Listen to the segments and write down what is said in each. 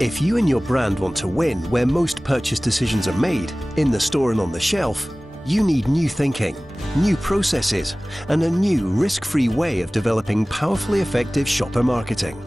If you and your brand want to win where most purchase decisions are made, in the store and on the shelf, you need new thinking, new processes, and a new risk-free way of developing powerfully effective shopper marketing.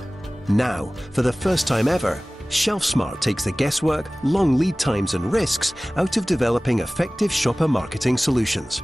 Now, for the first time ever, ShelfSmart takes the guesswork, long lead times and risks out of developing effective shopper marketing solutions.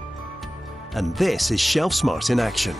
And this is ShelfSmart in action.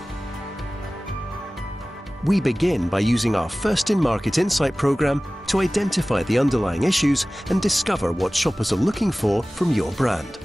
We begin by using our First in Market Insight program to identify the underlying issues and discover what shoppers are looking for from your brand.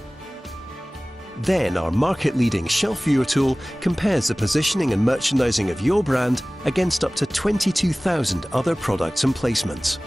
Then our market-leading Shelf Viewer tool compares the positioning and merchandising of your brand against up to 22,000 other products and placements.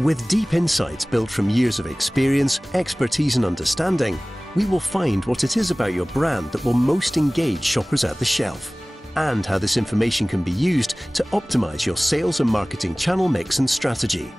With deep insights built from years of experience, expertise and understanding, we will find what it is about your brand that will most engage shoppers at the shelf and how this information can be used to optimize your sales and marketing channel mix and strategy.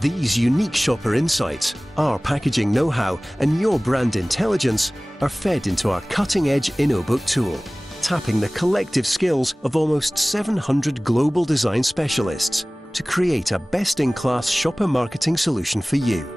These unique shopper insights, our packaging know-how and your brand intelligence are fed into our cutting-edge InnoBook tool, tapping the collective skills of almost 700 global design specialists to create a best-in-class shopper marketing solution for you.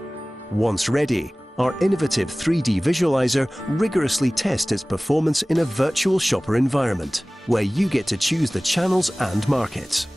Once ready, our innovative 3D visualizer rigorously tests its performance in a virtual shopper environment, where you get to choose the channels and markets.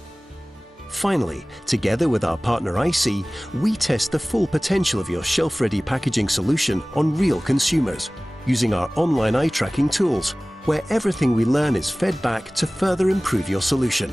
Finally, together with our partner EyeSee, we test the full potential of your shelf-ready packaging solution on real consumers, using our online eye tracking tools, where everything we learn is fed back to further improve your solution.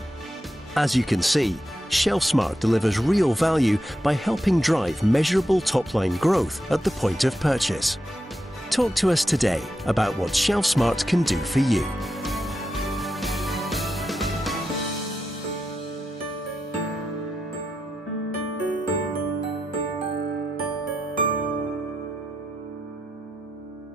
As you can see, ShelfSmart delivers real value by helping drive measurable top-line growth at the point of purchase. Talk to us today about what ShelfSmart can do for you.